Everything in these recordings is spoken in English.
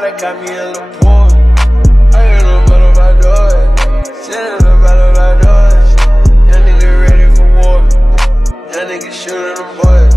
Prada got me a little. I ain't no matter my doors. Sitting no matter my doors. Young nigga ready for war. Young nigga shooting the boys.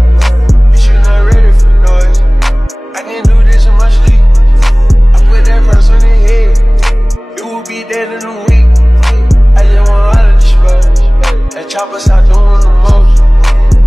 Bitch, you not ready for noise. I can't do this in my sleep. I put that price on your head. You will be dead in a week. I just want all of this smoke. That chopper stop doing the most.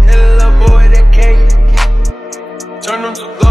Hit a little boy that cake. Turn them to gold.